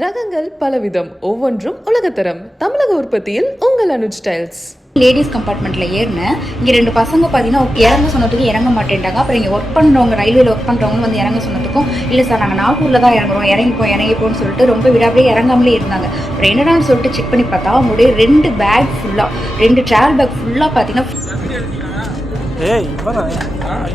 ரகங்கள் பலவிதம் ஒவ்வொன்றும் உலகத்தரம். தமிழக உற்பத்தியில் உங்கள் அனுஜ் டைல்ஸ். லேடிஸ் கம்பார்ட்மெண்ட்டில் ஏறினேன் இங்கே ரெண்டு பசங்க பார்த்தீங்கன்னா இறங்க சொன்னதுக்கு இறங்க மாட்டேன்ட்டாங்க. அப்புறம் இங்கே ஒர்க் பண்ணுறவங்க ரயில்வேல ஒர்க் பண்ணுறவங்க வந்து இறங்க சொன்னதுக்கும் இல்லை சார் நாங்கள் நாகூரில் தான் இறங்குறோம். இறங்கிப்போம் இறங்கிப்போம்னு சொல்லிட்டு ரொம்ப விடாவே இறங்காமலே இருந்தாங்க. அப்புறம் என்னடான்னு சொல்லிட்டு செக் பண்ணி பார்த்தா அவங்களுடைய ரெண்டு பேக் ஃபுல்லாக ரெண்டு ட்ராவல் பேக் ஃபுல்லாக பார்த்தீங்கன்னா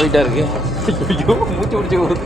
ஏய் இருக்கு. ஐயோ மூச்சு பிடிச்சி போகுது.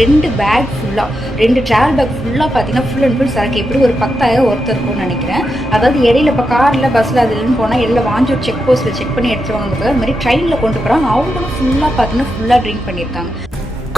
ரெண்டு பேக் ஃபுல்லாக ரெண்டு ட்ராவல் பேக் ஃபுல்லாக பார்த்தீங்கன்னா ஃபுல் அண்ட் ஃபுல் சரக்கு. எப்படி ஒரு பத்தாயிரம் ஒருத்தர் இருக்கும்னு நினைக்கிறேன். அதாவது இடையில இப்போ காரில் பஸ்ஸில் அதுலன்னு போனால் இடையில வாஞ்சூர் செக் போஸ்ட்டில் செக் பண்ணி எடுத்துருவாங்க அது மாதிரி ட்ரெயினில் கொண்டு போகிறாங்க அவங்களும் ஃபுல்லாக பார்த்தீங்கன்னா ஃபுல்லாக ட்ரிங்க் பண்ணியிருக்காங்க.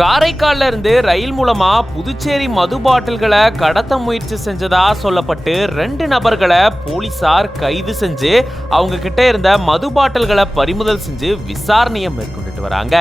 காரைக்கால்ல இருந்து ரயில் மூலமா புதுச்சேரி மது பாட்டில்களை கடத்த முயற்சி செஞ்சதா சொல்லப்பட்டு ரெண்டு நபர்களை போலீசார் கைது செஞ்சு அவங்க கிட்ட இருந்த மது பாட்டில்களை பறிமுதல் செஞ்சு விசாரணையை மேற்கொண்டுட்டு வராங்க.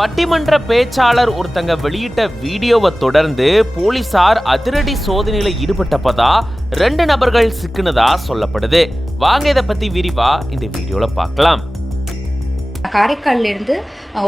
பட்டிமன்ற பேச்சாளர் ஒருத்தங்க வெளியிட்ட வீடியோவை தொடர்ந்து போலீசார் அதிரடி சோதனையில ஈடுபட்டப்பதா ரெண்டு நபர்கள் சிக்கினதா சொல்லப்படுது. வாங்க இதை பத்தி விரிவா இந்த வீடியோல பார்க்கலாம். காரைக்கால்லேருந்து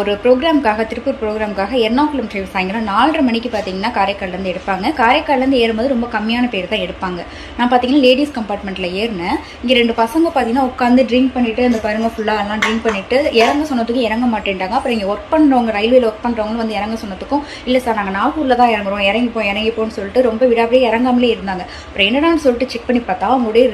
ஒரு ப்ரோக்ராமுக்காக திருப்பூர் ப்ரோக்ராமுக்காக எர்ணாகுளம் ட்ரெயின் சாயங்காலம் நாலரை மணிக்கு பார்த்தீங்கன்னா காரைக்கால்லேருந்து எடுப்பாங்க. காரைக்கால்லேருந்து ஏறும்போது ரொம்ப கம்மியான பேர் தான் எடுப்பாங்க. நான் பார்த்தீங்கன்னா லேடிஸ் கம்பார்ட்மெண்ட்டில் ஏறினேன். இங்கே ரெண்டு பசங்க பார்த்தீங்கன்னா உட்காந்து ட்ரிங்க் பண்ணிவிட்டு அந்த பருங்க ஃபுல்லாக எல்லாம் ட்ரிங்க் பண்ணிட்டு இறங்க சொன்னதுக்கு இறங்க மாட்டேன்ட்டாங்க. அப்புறம் இங்கே ஒர்க் பண்ணுறவங்க ரயில்வேல ஒர்க் பண்ணுறவங்க வந்து இறங்க சொன்னதுக்கும் இல்லை சார் நாங்கள் நாகூரில் தான் இறங்குறோம். இறங்கிப்போம் இறங்கிப்போம்னு சொல்லிட்டு ரொம்ப விடாவே இறங்காமலே இருந்தாங்க. அப்புறம் என்னடான்னு சொல்லிட்டு செக் பண்ணி பார்த்தா அவங்களுடைய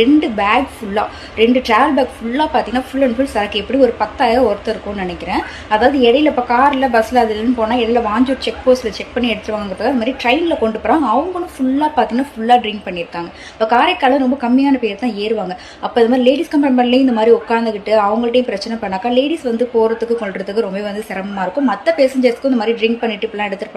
ரெண்டு பேக் ஃபுல்லாக ரெண்டு ட்ராவல் பேக் ஃபுல்லாக பார்த்தீங்கன்னா ஃபுல் அண்ட் ஃபுல் சரக்கு. எப்படி ஒரு பத்தாயிரம் ஒர்த் இருக்கும்னு நினைக்கிறேன். அதாவது இடையில இப்போ காரில் பஸ்ஸில் அதுலன்னு போனால் இடையில வாஞ்சூர் செக் போஸ்ட்டில் செக் பண்ணி எடுத்துருவாங்க அது மாதிரி ட்ரெயினில் கொண்டு போகிறாங்க அவங்களும் ஃபுல்லாக பார்த்தீங்கன்னா ஃபுல்லாக ட்ரிங்க் பண்ணியிருக்காங்க. இப்போ காரைக்காலில் ரொம்ப கம்மியான பேர் தான் ஏறுவாங்க. அப்போ இது மாதிரி லேடிஸ் கம்பார்ட்மெண்ட்லேயும் இந்த மாதிரி உட்காந்துக்கிட்டு அவங்கள்ட்டையும் பிரச்சனை பண்ணாக்கா லேடிஸ் வந்து போகிறதுக்கு கொள்றதுக்கு ரொம்ப வந்து சிரமமாக இருக்கும். மற்ற பேசஞ்சர்ஸ்க்கும் இந்த மாதிரி ட்ரிங்க் பண்ணிட்டு இப்பெல்லாம் எடுத்துகிட்டு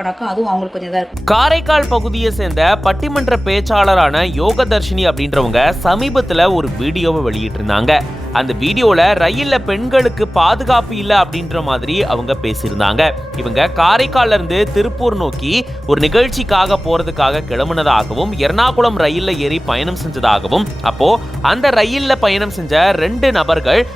போனாக்கா அதுவும் அவங்களுக்கு கொஞ்சம் இதாக இருக்கும். காரைக்கால் பகுதியை சேர்ந்த பட்டிமன்ற பேச்சாளரான யோகதர்ஷினி அப்படின்றவங்க சமீபத்தில் ஒரு வீடியோவை வெளியிட்டிருந்தாங்க. அந்த வீடியோவில் ரயிலில் பெண்களுக்கு பாதுகாப்பு இல்ல அப்படின்ற மாதிரி அவங்க பேசியிருந்தாங்க. இவங்க காரைக்கால்ல இருந்து திருப்பூர் நோக்கி ஒரு நிகழ்ச்சிக்காக போறதுக்காக கிளம்புனதாகவும் எர்ணாகுளம் ரயில்ல ஏறி பயணம் செஞ்சதாகவும் அப்போ அந்த ரயில்ல பயணம் செஞ்ச ரெண்டு நபர்கள்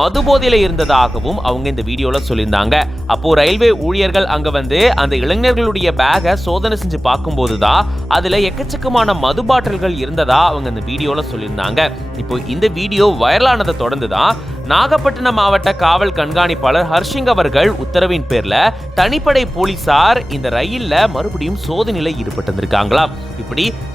மது போதையில இருந்ததாகவும் அவங்க இந்த வீடியோல சொல்லியிருந்தாங்க. அப்போ ரயில்வே ஊழியர்கள் அங்க வந்து அந்த இளைஞர்களுடைய பேகை சோதனை செஞ்சு பார்க்கும்போது தான் அதுல எக்கச்சக்கமான மது பாட்டில்கள் இருந்ததா அவங்க இந்த வீடியோல சொல்லியிருந்தாங்க. இப்போ இந்த வீடியோ வைரலானதை தொடர்ந்து தான் நாகப்பட்டினம் மாவட்ட காவல் கண்காணிப்பாளர் ஹர்ஷிங் அவர்கள் உத்தரவின் பேர்ல தனிப்படை போலீசார் இந்த ரயில்ல மறுபடியும் சோதனையில ஈடுபட்டிருந்திருக்காங்களாம் இப்படி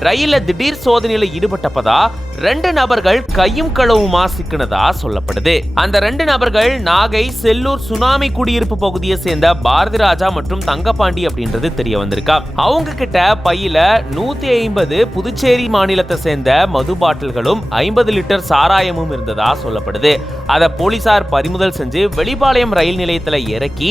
ரயில்ல திடீர் சோதனையில ஈடுபட்டப்பதா ரெண்டு நபர்கள் கையும் களவுமா சிக்கினதா சொல்லப்படுது. அந்த ரெண்டு நபர்கள் நாகை செல்லூர் சுனாமி குடியிருப்பு பகுதியை சேர்ந்த பாரதி ராஜா மற்றும் தங்கபாண்டி அப்படின்றது தெரிய வந்திருக்கா? அவங்க கிட்ட பையில நூத்தி ஐம்பது புதுச்சேரி மாநிலத்தை சேர்ந்த மது பாட்டில்களும் ஐம்பது லிட்டர் சாராயமும் இருந்ததா சொல்லப்படுது. அதை போலீசார் பறிமுதல் செஞ்சு வெளிப்பாளையம் ரயில் நிலையத்தில் இறக்கி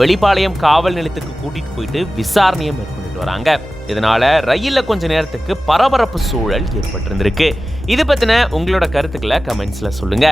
வெளிப்பாளையம் காவல் நிலையத்துக்கு கூட்டிட்டு போயிட்டு விசாரணையை மேற்கொண்டுட்டு வராங்க. இதனால ரயில்ல கொஞ்ச நேரத்துக்கு பரபரப்பு சூழல் ஏற்பட்டிருந்திருக்கு. இது பத்தின உங்களோட கருத்துக்களை கமெண்ட்ஸ்ல சொல்லுங்க.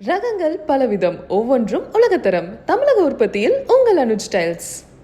ரகங்கள் பலவிதம் ஒவ்வொன்றும் உலகத்தரம். தமிழக உற்பத்தியில் உங்கள் அனுஜ் டைல்ஸ்.